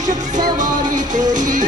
इश्क सवारी तेरी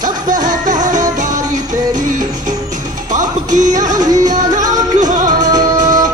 सब है पहरेदारी तेरी। पाप की आलिया नाक हो,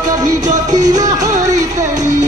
कभी ज्योति न हारी तेरी।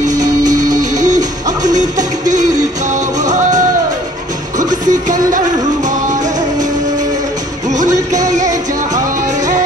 अपनी तकदीर का वो, खुद सिकंदर हुआ भूल के ये जहारे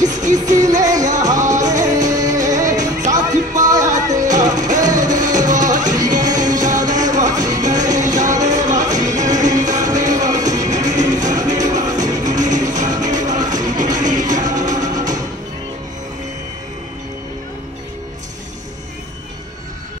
किस किसी ने यहाँ साथ पाया तेरा। देवा